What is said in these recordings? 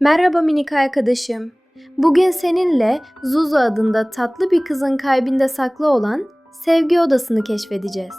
Merhaba minik arkadaşım. Bugün seninle Zuzu adında tatlı bir kızın kalbinde saklı olan sevgi odasını keşfedeceğiz.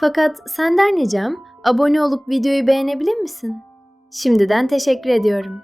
Fakat senden ricam abone olup videoyu beğenebilir misin? Şimdiden teşekkür ediyorum.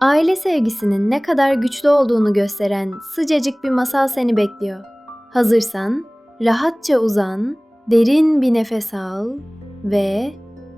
Aile sevgisinin ne kadar güçlü olduğunu gösteren sıcacık bir masal seni bekliyor. Hazırsan rahatça uzan, derin bir nefes al ve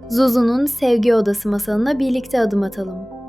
Zuzu'nun sevgi odası masalına birlikte adım atalım.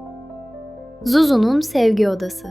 Zuzu'nun sevgi odası.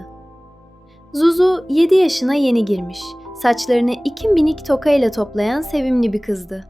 Zuzu 7 yaşına yeni girmiş. Saçlarını iki minik tokayla toplayan sevimli bir kızdı.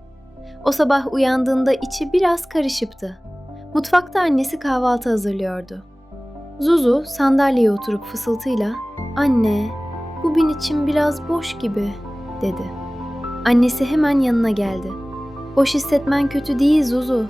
O sabah uyandığında içi biraz karışıptı. Mutfakta annesi kahvaltı hazırlıyordu. Zuzu sandalyeye oturup fısıltıyla "Anne, bugün içim biraz boş gibi." dedi. Annesi hemen yanına geldi. "Boş hissetmen kötü değil Zuzu.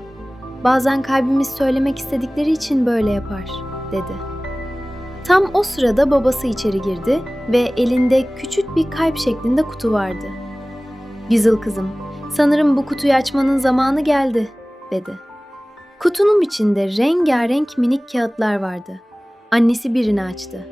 Bazen kalbimiz söylemek istedikleri için böyle yapar." dedi. Tam o sırada babası içeri girdi ve elinde küçük bir kalp şeklinde kutu vardı. Güzel kızım, sanırım bu kutuyu açmanın zamanı geldi, dedi. Kutunun içinde rengarenk minik kağıtlar vardı. Annesi birini açtı.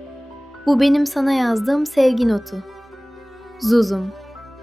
Bu benim sana yazdığım sevgi notu. Zuzum,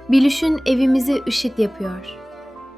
Bilüş'ün evimizi ışık yapıyor.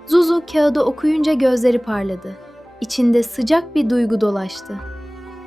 Zuzu kağıdı okuyunca gözleri parladı. İçinde sıcak bir duygu dolaştı.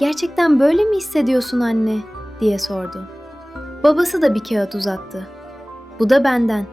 Gerçekten böyle mi hissediyorsun anne? diye sordu. Babası da bir kağıt uzattı. Bu da benden.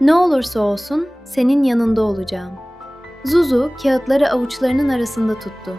Ne olursa olsun senin yanında olacağım. Zuzu kağıtları avuçlarının arasında tuttu.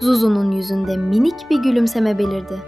Zuzu'nun yüzünde minik bir gülümseme belirdi.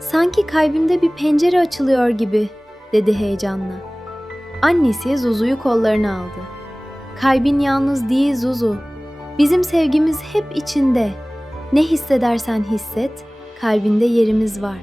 Sanki kalbimde bir pencere açılıyor gibi, dedi heyecanla. Annesi Zuzu'yu kollarına aldı. Kalbin yalnız değil Zuzu. Bizim sevgimiz hep içinde. Ne hissedersen hisset, kalbinde yerimiz var.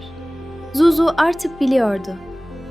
Zuzu artık biliyordu.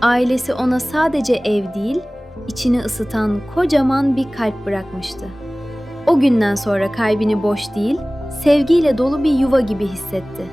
Ailesi ona sadece ev değil, içini ısıtan kocaman bir kalp bırakmıştı. O günden sonra kalbini boş değil, sevgiyle dolu bir yuva gibi hissetti.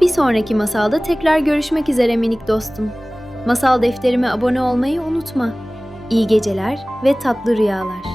Bir sonraki masalda tekrar görüşmek üzere minik dostum. Masal defterime abone olmayı unutma. İyi geceler ve tatlı rüyalar.